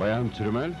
Bayan Trümel,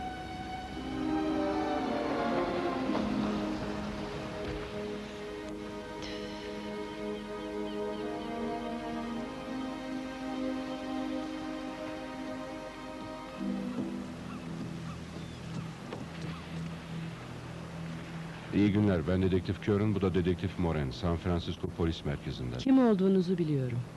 İyi günler. Ben dedektif Curran, bu da dedektif Moran. San Francisco Polis Merkezi'nden. Kim olduğunuzu biliyorum.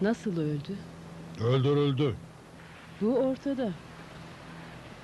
Nasıl öldü? Öldürüldü. Bu ortada.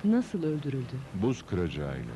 Nasıl öldürüldü? Buz kıracağıyla.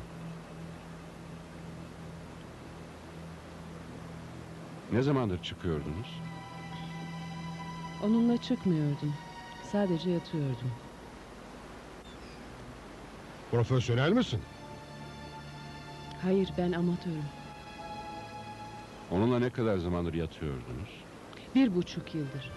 Ne zamandır çıkıyordunuz? Onunla çıkmıyordum. Sadece yatıyordum. Profesyonel misin? Hayır ben amatörüm. Onunla ne kadar zamandır yatıyordunuz? Bir buçuk yıldır.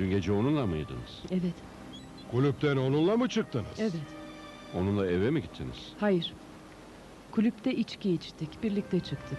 Dün gece onunla mıydınız? Evet, Kulüpten onunla mı çıktınız? evet. Onunla eve mi gittiniz? Hayır. Kulüpte içki içtik, birlikte çıktık.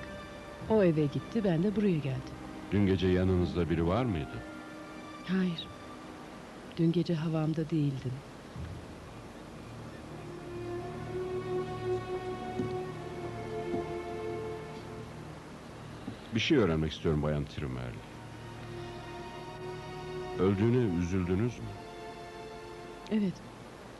O eve gitti, ben de buraya geldim. Dün gece yanınızda biri var mıydı? Hayır. Dün gece havamda değildim. Bir şey öğrenmek istiyorum Bayan Trimel. Öldüğüne üzüldünüz mü? Evet.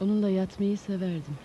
Onunla yatmayı severdim.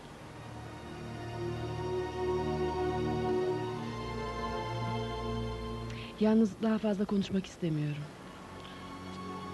Yalnız daha fazla konuşmak istemiyorum.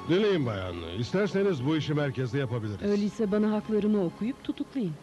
Dileyin bayan. İsterseniz bu işi merkezde yapabiliriz. Öyleyse bana haklarımı okuyup tutuklayın.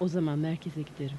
O zaman merkeze giderim.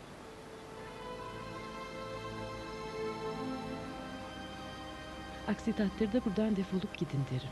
Aksi takdirde buradan defolup gidin derim.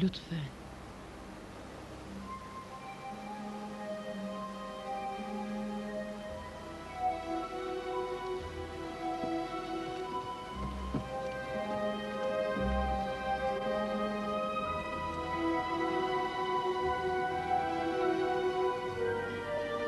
لطفاً.